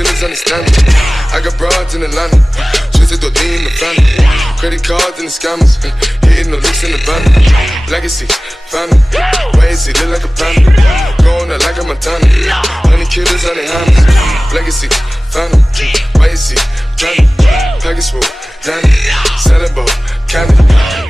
killers understand me. I got broads in Atlanta, twisted the in the family. Credit cards and the scammers, hitting the looks in the van. Legacy, family, why is he look like a panda? Going out like a Montana, honey killers on the hands. Legacy, family, why is he panda? Package full, Danny, selling boat, candy.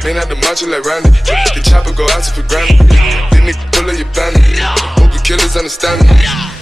Man out the macho like Randy, the chopper go out to for granted. Then they pull up your bandit. Hope you killers understand me.